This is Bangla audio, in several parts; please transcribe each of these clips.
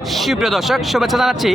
সুপ্রিয় দর্শক, শুভেচ্ছা জানাচ্ছি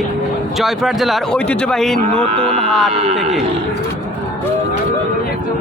জয়পুরহাট জেলার ঐতিহ্যবাহী নতুন হাট থেকে।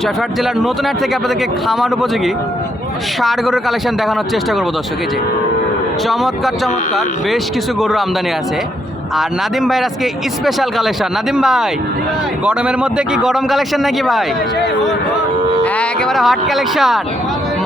জয়পুরহাট জেলার নতুন হাট থেকে আপনাদেরকে খামার উপযোগী ষাট গরুর কালেকশন দেখানোর চেষ্টা করব দর্শক। এই যে, চমৎকার চমৎকার, বেশ কিছু গরুর আমদানি আছে। আর নাদিম ভাইয়ের আজকে স্পেশাল কালেকশন নাদিম ভাই, গরমের মধ্যে কি গরম কালেকশন নাকি ভাই? একেবারে হট কালেকশন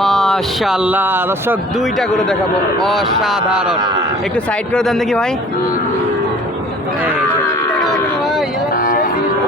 মাশাল্লাহ দর্শক, দুইটা করে দেখাবো। অসাধারণ। একটু সাইড করে দেন দেখি ভাই।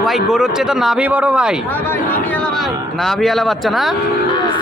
ভাই, গরুর চেয়ে তো নাভি বড় ভাই। নাভিওয়ালা বাচ্চা না?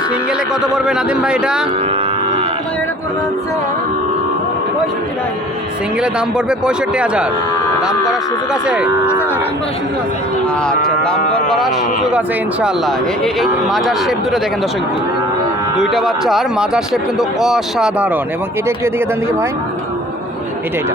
সিঙ্গেলে কত পড়বে নাদিম ভাই এটা? সিঙ্গেলে দাম পড়বে পঁয়ষট্টি হাজার। দাম করার সুযোগ আছে? আচ্ছা দাম দর করার সুযোগ আছে ইনশাআল্লাহ। এ- এ- এই মাজার শেপ দুটো দেখেন দর্শক। দুইটা বাচ্চার মাজার শেপ কিন্তু অসাধারণ। এবং এটা একটু এদিকে দেন দিকে ভাই। এটা এটা।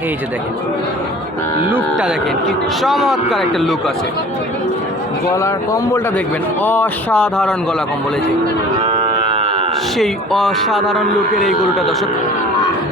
এই যে দেখেন। লুকটা দেখেন কি চমৎকার একটা লুক আছে। গলার কম্বলটা দেখবেন অসাধারণ গলা কম্বল এই যে। সেই অসাধারণ লোকের এই গরুটা দর্শক।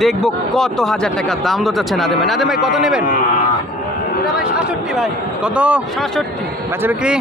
দেখব কত হাজার টাকা দাম দর যাচ্ছে নাদে ভাই নাদে ভাই কত নেবেন কত? সাতষট্টি। বেচা বিক্রি?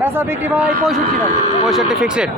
বেচা বিক্রি ভাই পঁয়ষট্টি ভাই। পঁয়ষট্টি ফিক্সড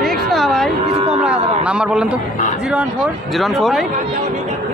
ফিক্স না ভাই কিছু কম রাখা যাবে নাম্বার বললেন তো। Zero one four zero one four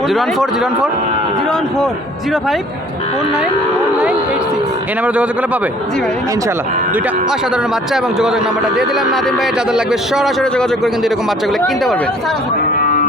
zero one four zero one four. Zero one four zero five four nine one nine eight six. এই নাম্বারে যোগাযোগ করলে পাবে? জি ভাই ইনশাল্লাহ দুইটা অসাধারণ বাচ্চা এবং যোগাযোগ নাম্বারটা দিয়ে দিলাম নাদিম ভাই। যাদের লাগবে সরাসরি যোগাযোগ করে কিন্তু এরকম বাচ্চাগুলো কিনতে পারবেন ছাড়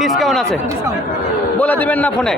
ডিসকাউন্ট আছে। বলে দিবেন না ফোনে।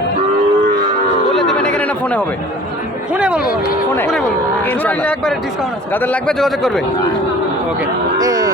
বলে দিবেন এখানে না ফোনে হবে। ফোনে বলব ফোনে? ফোনে বলব। ইনশাআল্লাহ। একবারে ডিসকাউন্ট আছে। যাদের লাগবে যোগাযোগ করবে। ওকে। এই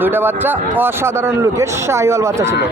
দুইটা বাচ্চা অসাধারণ লুকের শাহিওয়াল বাচ্চা ছিল।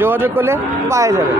যোগাযোগ করলে পাওয়া যাবে।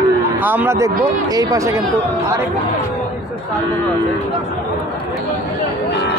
আমরা দেখব এই পাশে কিন্তু আরেক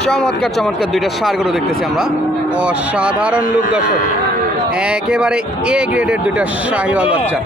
চমৎকার চমৎকার দুইটা সার গরু দেখতেছি আমরা। অসাধারণ লুক দর্শক। একেবারে এ গ্রেডের দুইটা শাহিওয়াল বাচ্চা।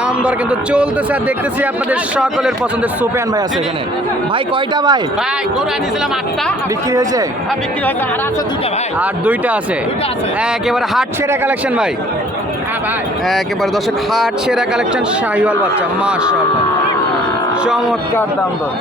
দাম দর কিন্তু চলতেছে আর দেখতেছি আপনাদের সকলের পছন্দের সুপেন ভাই আছে এখানে। ভাই কয়টা ভাই? ভাই গরু আনিয়েছিলাম আটটা। বিক্রি হয়েছে? আর বিক্রি হয়েছে। আর আছে দুটা ভাই। আর দুইটা আছে? দুইটা আছে। একেবারে হাট সেরা কালেকশন ভাই। হ্যাঁ ভাই। একেবারে দর্শক হাট সেরা কালেকশন শাহিওয়াল বাচ্চা মাশাআল্লাহ। চমৎকার দাম দর।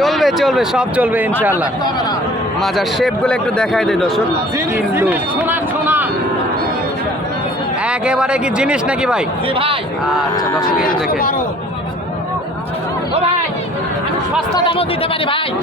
চলবে চলবে সব চলবে ইনশাআল্লাহ। মাজার শেপগুলো একটু দেখাই দেয় দর্শক। সোনা সোনা একেবারে কি জিনিস নাকি ভাই? আচ্ছা এই যে দেখে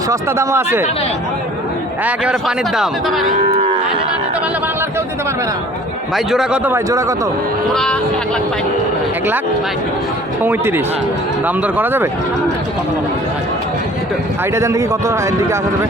সস্তা দামও আছে? জানে। একেবারে পানির দাম ভাই জোড়া কত ভাই জোড়া কত? এক লাখ পঁয়ত্রিশ। হ্যাঁ। দাম দর করা যাবে? আইডিয়া দেন দেখি কত দিকে আসা যাবে?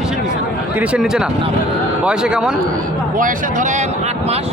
তিরিশের নিচে। না? বয়সে কেমন? বয়সে ধরেন আট মাস।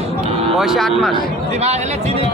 বয়সে আট মাস।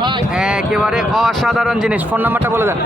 ভাই একেবারে অসাধারণ জিনিস। ফোন নাম্বারটা বলে দেন।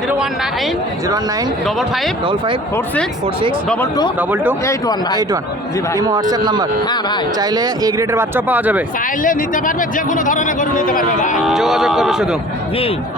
Zero one nine zero one nine double five double five four six four six double two double two eight one eight one. জি ভাই। Imo WhatsApp number. হ্যাঁ ভাই। চাইলে এই গ্রেডের বাচ্চা পাওয়া যাবে। চাইলে নিতে পারবে যে কোনো ধরনের গরু নিতে পারবে ভাই। যোগাযোগ করবে শুধু?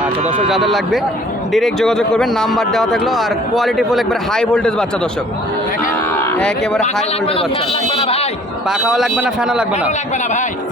আচ্ছা দর্শক যাদের লাগবে ডিরেক্ট যোগাযোগ করবেন নাম্বার দেওয়া থাকল আর কোয়ালিটি ফুল একবার হাই ভোল্টেজ বাচ্চা দর্শক। দেখেন একেবারে হাই ভোল্টেজ বাচ্চা। লাগবে না ভাই। পাখাও লাগবে না ফ্যানও লাগবে না?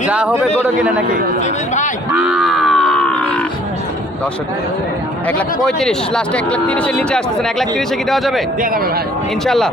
যা হবে গরু কিনে নাকি? দর্শক এক লাখ পঁয়ত্রিশ লাস্টে এক লাখ তিরিশের নিচে আসতেছেন এক লাখ তিরিশে কি দেওয়া যাবে? ইনশাল্লাহ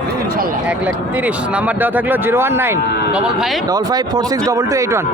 এক লাখ তিরিশ নাম্বার দেওয়া থাকল zero one nine. Double five double five four six double two eight one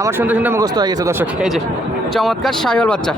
আমার সুন্দর সুন্দর মুখস্থ হয়ে গেছে দর্শক। এই যে চমৎকার শাহিওয়াল বাচ্চা।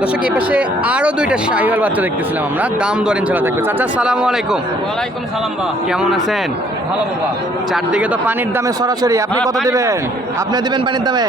দর্শক এই পাশে আরও দুইটা শাহিওয়াল বাচ্চা দেখতেছিলাম আমরা। দাম দর ইনশাল্লাহ থাকবে। চাচা সালামু আলাইকুম। ওয়ালাইকুম সালাম বা কেমন আছেন? ভালো বাবা। চারদিকে তো পানির দামে সরাসরি। আপনি হ্যাঁ, কত দিবেন? আপনি দিবেন পানির দামে?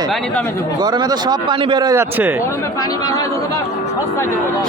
গরমে তো সব পানি বের হয়ে যাচ্ছে।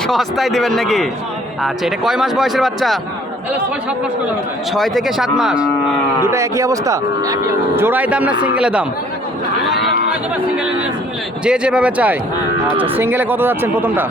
সস্তায় দেবো দিবেন নাকি? আচ্ছা এটা কয় মাস বয়সের বাচ্চা? ছয় থেকে সাত মাস। দুটা একই অবস্থা? জোড়ায় দাম না সিঙ্গেলের দাম? যে যেভাবে চায়। আচ্ছা সিঙ্গেলে কত যাচ্ছেন প্রথমটা?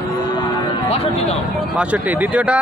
বাষট্টি দ্বিতীয়টা?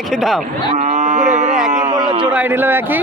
একই দাম একই ঘুরে পড়ল জোড়ায় নিলেও একই।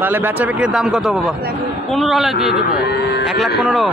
তাহলে বেচা বিক্রির দাম কত বাবা? পনেরো হলে দিয়ে দেবো। এক লাখ পনেরো।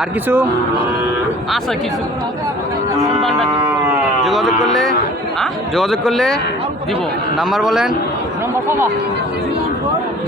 আর কিছু? আচ্ছা কিছু। যোগাযোগ করলে? হ্যাঁ? যোগাযোগ করলে? দিব। নাম্বার বলেন।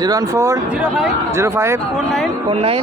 Zero one four zero five four nine four nine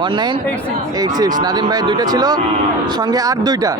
one nine eight six. Nadim ভাই দুইটা ছিল সঙ্গে আর দুইটা।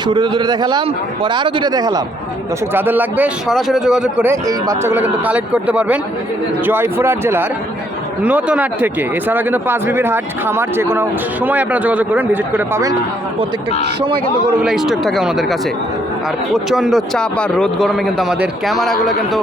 শুরুতে দুটো দেখালাম পরে আরও দুইটা দেখালাম। দর্শক যাদের লাগবে সরাসরি যোগাযোগ করে এই বাচ্চাগুলো কিন্তু কালেক্ট করতে পারবেন জয়পুরহাট জেলার নতুন হাট থেকে। এছাড়াও কিন্তু পাঁচ বিবির হাট খামার যে কোনো সময় আপনারা যোগাযোগ করবেন ভিজিট করে পাবেন। প্রত্যেকটা সময় কিন্তু গরুগুলো স্টক থাকে ওনাদের কাছে। আর প্রচণ্ড চাপ আর রোদ গরমে কিন্তু আমাদের ক্যামেরাগুলো কিন্তু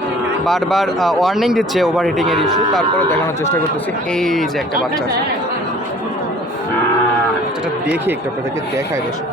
বারবার ওয়ার্নিং দিচ্ছে ওভার হিটিংয়ের ইস্যু তারপরে দেখানোর চেষ্টা করতেছি। এই যে একটা বাচ্চা বাচ্চাটা দেখি একটু, আপনাদেরকে দেখাই দর্শক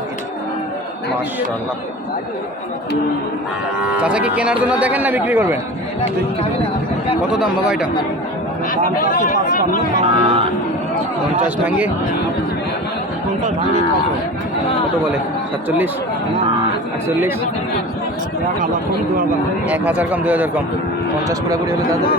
চাচা কি কেনার জন্য দেখেন না, বিক্রি করবেন? কত দাম বাবা এটা? পঞ্চাশ ভাঙ্গে। কত বলে? সাতচল্লিশ? আটচল্লিশ? এক হাজার কম দুই হাজার কম। পঞ্চাশ পুরোপুরি হলে দেওয়া যাবে?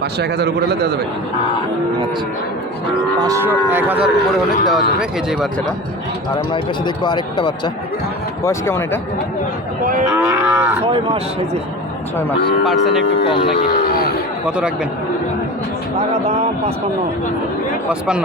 পাঁচশো এক হাজার উপরে হলে দেওয়া যাবে? আচ্ছা। পাঁচশো এক হাজার উপরে হলে দেওয়া যাবে এই যে বাচ্চাটা। আর আমরা এই পাশে দেখব আরেকটা বাচ্চা। বয়স কেমন এটা? ছয় মাস হয়েছে ছয় মাস। পার্সেন্ট একটু কম নাকি? কত রাখবেন? টাকা দাম পাঁচপান্ন। পঁচপান্ন।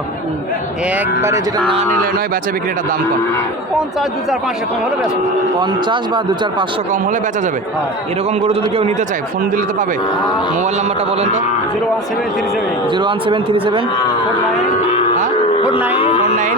একবারে যেটা না নিলে নয় বেচা বিক্রিটার দাম কম। পঞ্চাশ দু চার পাঁচশো কম হলে পঞ্চাশ বা দু চার পাঁচশো কম হলে বেচা যাবে। হ্যাঁ। এরকম গরু যদি কেউ নিতে চায় ফোন দিলে তো পাবে। মোবাইল নাম্বারটা বলেন তো। Zero one seven three seven. Zero one seven three seven. Four nine. হ্যাঁ? Four nine. Four nine.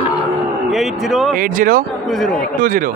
Eight zero. Eight zero. Two zero. Two zero.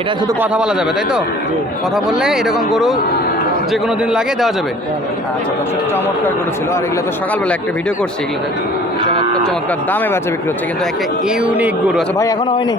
এটা শুধু কথা বলা যাবে তাই তো? কথা বললে এরকম গরু যে কোনো দিন লাগে দেওয়া যাবে। আচ্ছা দর্শক চমৎকার গরু ছিল আর এগুলো তো সকালবেলা একটা ভিডিও করছি এগুলোতে চমৎকার চমৎকার দামে বেচা বিক্রি হচ্ছে কিন্তু একটা ইউনিক গরু আছে। ভাই এখনও হয়নি?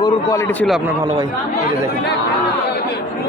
গরুর কোয়ালিটি ছিল আপনার ভালো ভাই। এই যে দেখেন।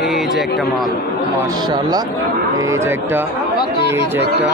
এই যে একটা মাল মার্শাল্লাহ এই যে একটা এই যে একটা।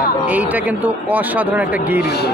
আর এইটা কিন্তু অসাধারণ একটা গির গরু।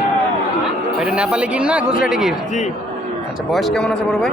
এটা নেপালি গির না গুজরাটি গির? জি। আচ্ছা বয়স কেমন আছে বড় ভাই?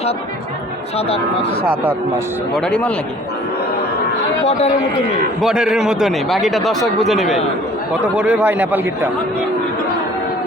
সাত সাত আট মাস। সাত আট মাস। বর্ডারি মাল নাকি? কোয়ার্টারের মতো নেই বর্ডারের মতো নেই বাকিটা দর্শক বুঝে নেবে। কত পড়বে ভাই নেপাল গিরটা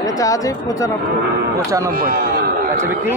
এটা আছে পঁচানব্বই। পঁচানব্বই। আচ্ছা বিক্রি?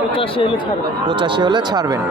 পঁচাশি এলে ছাড়বে। পঁচাশি হলে ছাড়বেন।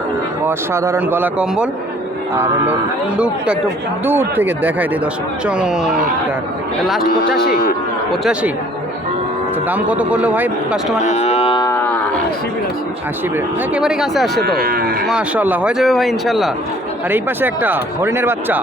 অসাধারণ গলা কম্বল। আর হলো লুকটা একটু দূর থেকে দেখাই দিই দর্শক। চমৎকার। লাস্ট পঁচাশি? পঁচাশি? আচ্ছা দাম কত করল ভাই কাস্টমার আশি বিরাশি আশি বের একেবারেই কাছে আসছে তো। মাশাল্লাহ হয়ে যাবে ভাই ইনশাল্লাহ আর এই পাশে একটা হরিণের বাচ্চা।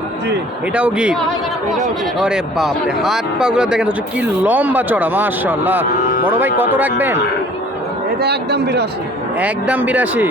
এটাও গির এটাও কি আরে বাপরে হাত পাগুলো দেখেন হচ্ছে কি লম্বা চড়া মাশাল্লাহ বড় ভাই কত রাখবেন? এটা একদম বিরাশি। একদম বিরাশি।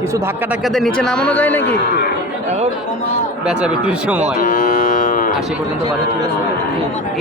কিছু ধাক্কা টাক্কাতে নিচে নামানো যায় নাকি বেচা বিক্রির সময়। আশি পর্যন্ত বাজার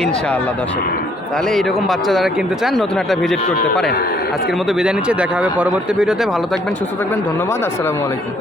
ইনশাআল্লাহ দর্শক। তাহলে এইরকম বাচ্চা যারা কিনতে চান, নতুন একটা ভিজিট করতে পারেন। আজকের মতো বিদায় নিচ্ছি, দেখা হবে পরবর্তী ভিডিওতে। ভালো থাকবেন, সুস্থ থাকবেন, ধন্যবাদ, আসসালামু আলাইকুম।